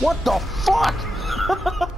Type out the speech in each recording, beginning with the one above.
What the fuck?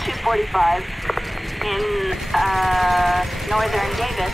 245 in uh, northern Davis.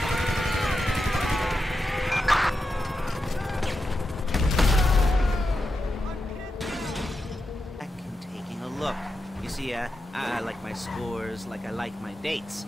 taking a look. You see, uh, I like my scores like I like my dates.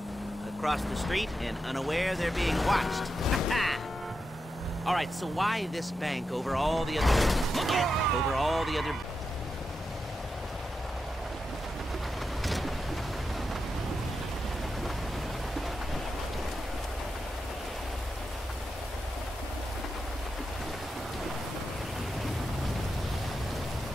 Across the street and unaware they're being watched. all right, so why this bank over all the other? Over all the other.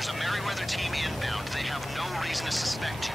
There's a Merryweather team inbound. They have no reason to suspect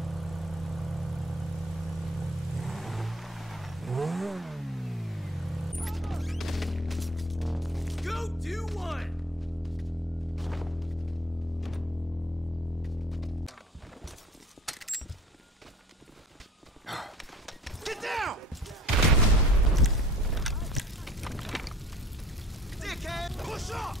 Stop!